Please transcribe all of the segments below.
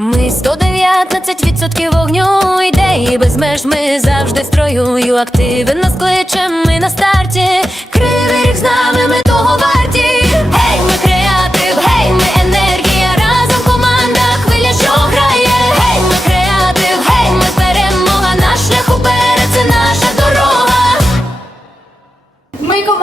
Ми 119% вогню ідеї без меж ми завжди строю активи. Нас кличе, ми на старті. Кривий рік з нами, ми того варті. Гей, ми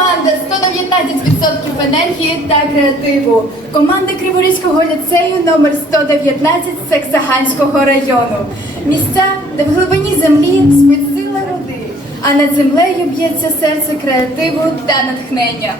команда 119% енергії та креативу. Команда Криворізького ліцею номер 119 Саксаганського району. Місця, де в глибині землі спить сила роди, а над землею б'ється серце креативу та натхнення.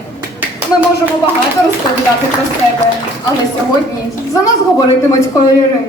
Ми можемо багато розповідати про себе, але сьогодні за нас говоритимуть кольори.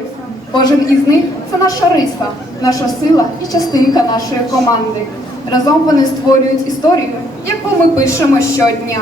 Кожен із них це наша риса, наша сила і частинка нашої команди. Разом вони створюють історію, яку ми пишемо щодня.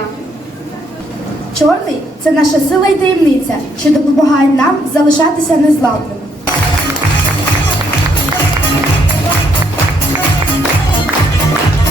Чорний це наша сила і таємниця, що допомагає нам залишатися незламними.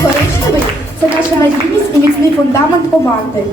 Коричневий це наша надійність і міцний фундамент команди.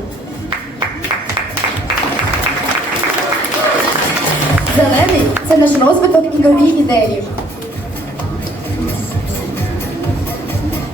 Зелений це наш розвиток і нові ідеї.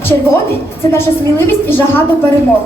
Червоний це наша сміливість і жага до перемог.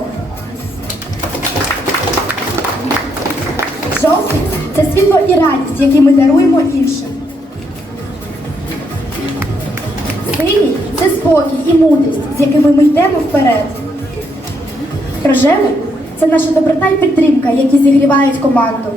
Жовтий це світло і радість, які ми даруємо іншим. Синій це спокій і мудрість, з якими ми йдемо вперед. Рожевий це наша доброта і підтримка, які зігрівають команду.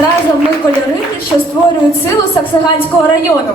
Разом ми кольори, що створюють силу Саксаганського району.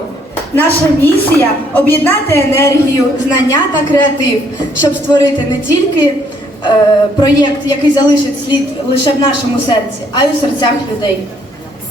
Наша місія об'єднати енергію, знання та креатив, щоб створити не тільки е, проєкт, який залишить слід лише в нашому серці, а й у серцях людей.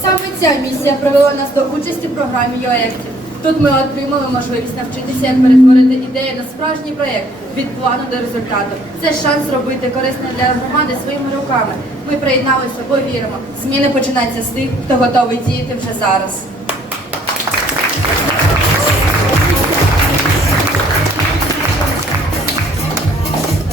Саме ця місія привела нас до участі в програмі ЮАЕКТів. Тут ми отримали можливість навчитися, як перетворити ідею на справжній проєкт від плану до результату. Це шанс зробити корисне для громади своїми руками. Ми приєдналися, бо віримо. Зміни починаються з тих, хто готовий діяти вже зараз.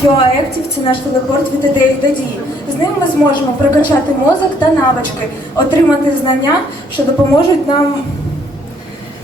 Юаектів це наш телепорт від ідеї до дії. З ним ми зможемо прокачати мозок та навички, отримати знання, що допоможуть нам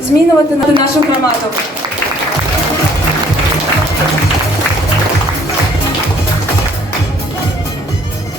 змінювати нашу громаду.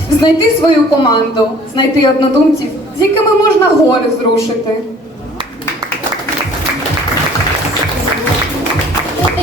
Знайти свою команду, знайти однодумців, з якими можна гори зрушити.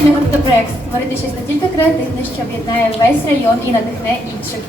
Гуртопроект створити щось не тільки креативне, що об'єднає весь район і надихне інших.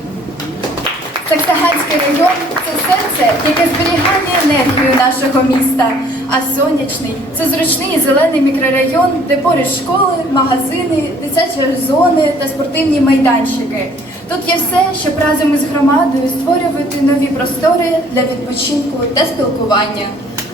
Саксаганський район це серце, яке зберігає енергію нашого міста. А сонячний це зручний і зелений мікрорайон, де поруч школи, магазини, дитячі зони та спортивні майданчики. Тут є все, щоб разом із громадою створювати нові простори для відпочинку та спілкування.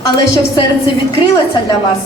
Але щоб серце відкрилося для вас,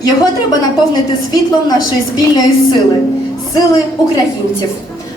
його треба наповнити світлом нашої спільної сили, сили українців.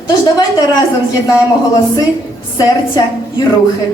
Тож давайте разом з'єднаємо голоси, серця і рухи.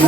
А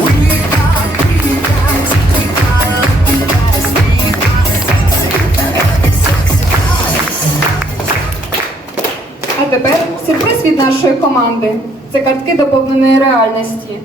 тепер сюрприз від нашої команди. це картки доповненої реальності.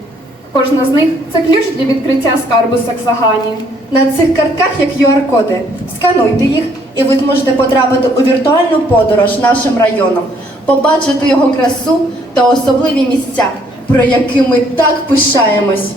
Кожна з них це ключ для відкриття скарбу Саксагані. На цих картках як QR-коди. Скануйте їх, і ви зможете потрапити у віртуальну подорож нашим районом, побачити його красу та особливі місця, про які ми так пишаємось.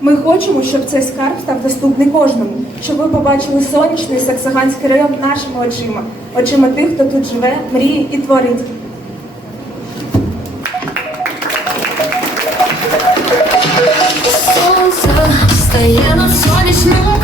Ми хочемо, щоб цей скарб став доступний кожному, щоб ви побачили сонячний Саксаганський район нашими очима, очима тих, хто тут живе, мріє і творить. Сонце встає над сонячним